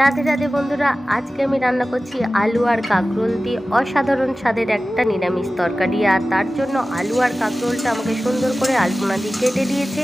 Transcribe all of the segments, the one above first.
রাধে রাধে বন্ধুরা, আজকে আমি রান্না করছি আলু আর কাঁকরোল দিয়ে অসাধারণ স্বাদের একটা নিরামিষ তরকারি। আর তার জন্য আলু আর কাঁকরোলটা আমাকে সুন্দর করে আলপনা দিয়ে কেটে দিয়েছে।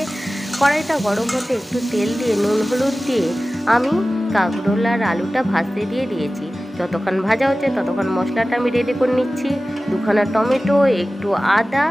কড়াইটা গরম হতে একটু তেল দিয়ে, নুন, হলুদ দিয়ে আমি কাঁকরোল আর আলুটা ভাজতে দিয়ে দিয়েছি। যতক্ষণ ভাজা হচ্ছে ততক্ষণ মশলাটা আমি রেডি করে নিচ্ছি। দুখানা টমেটো, একটু আদা,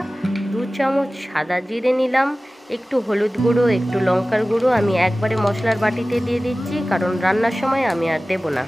দু চামচ সাদা জিরে নিলাম। একটু হলুদ গুঁড়ো, একটু লঙ্কার গুঁড়ো আমি একবারে মশলার বাটিতে দিয়ে দিচ্ছি, কারণ রান্নার সময় আমি আর দেবো না।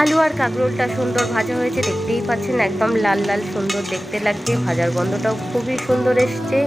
আলু আর কাঁকরোলটা সুন্দর ভাজা হয়েছে, দেখতেই পাচ্ছেন একদম লাল লাল সুন্দর দেখতে লাগছে, ভাজার গন্ধটাও খুবই সুন্দর এসছে।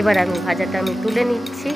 এবার আমি ভাজাটা আমি তুলে নিচ্ছি।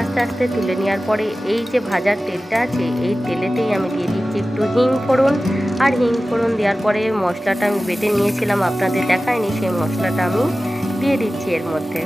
আস্তে আস্তে তুলে নেওয়ার পরে এই যে ভাজার তেলটা আছে, এই তেলেতেই আমি দিয়ে দিচ্ছি একটু হিং ফোড়ন আর হিং ফোড়ন দেওয়ার পরে মশলাটা আমি বেটে নিয়েছিলাম, আপনাদের দেখায়নি, সেই মশলাটা আমি দিয়ে দিচ্ছি এর মধ্যে।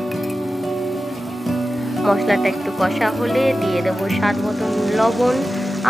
মশলাটা একটু কষা হলে দিয়ে দেবো স্বাদ মতন লবণ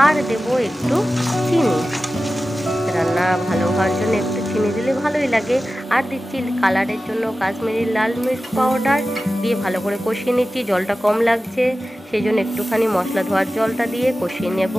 আর দেবো একটু চিনি। রান্না ভালো হওয়ার জন্য একটু চিনি দিলে ভালোই লাগে। আর দিচ্ছি কালারের জন্য কাশ্মীরি লাল মির্চ পাউডার দিয়ে ভালো করে কষিয়ে নিচ্ছি, জলটা কম লাগছে। সেই জন্য একটুখানি মশলা ধোয়ার জলটা দিয়ে কষিয়ে নেব।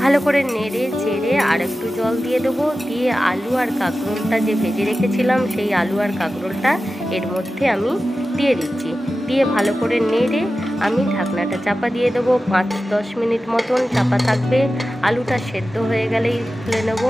ভালো করে নেড়ে চেড়ে আর একটু জল দিয়ে দেবো। দিয়ে আলু আর কাঁকরোলটা যে ভেজে রেখেছিলাম, সেই আলু আর কাঁকরোলটা এর মধ্যে আমি দিয়ে দিচ্ছি। দিয়ে ভালো করে নেড়ে আমি ঢাকনাটা চাপা দিয়ে দেবো। পাঁচ দশ মিনিট মতন চাপা থাকবে। আলুটা সেদ্ধ হয়ে গেলেই খুলে নেব।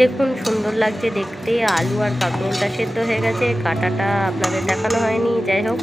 দেখুন সুন্দর লাগছে দেখতে। আলু আর কাঁকরোলটা সেদ্ধ হয়ে গেছে। কাটাটা আপনাদের দেখানো হয়নি। যাই হোক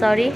সরি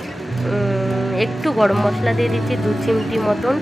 একটু গরম মশলা দিয়ে দিচ্ছি দু চিমটি মতন।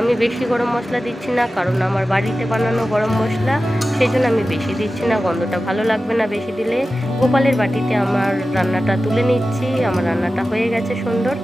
আমি বেশি গরম মশলা দিচ্ছি না, কারণ আমার বাড়িতে বানানো গরম মশলা, সেই জন্য আমি বেশি দিচ্ছি না, গন্ধটা ভালো লাগবে না বেশি দিলে। গোপালের বাটিতে আমার রান্নাটা তুলে নিচ্ছি, আমার রান্নাটা হয়ে গেছে সুন্দর।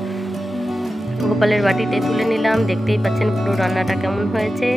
গোপালের বাটিতে তুলে নিলাম, দেখতেই পাচ্ছেন পুরো রান্নাটা কেমন হয়েছে।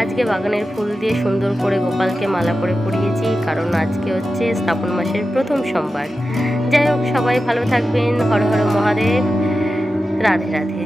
আজকে বাগানের ফুল দিয়ে সুন্দর করে গোপালকে মালা করে পরিয়েছি, কারণ আজকে হচ্ছে শ্রাবণ মাসের প্রথম সোমবার। যাই হোক, সবাই ভালো থাকবেন, হর হর মহাদেব। রাধে রাধে।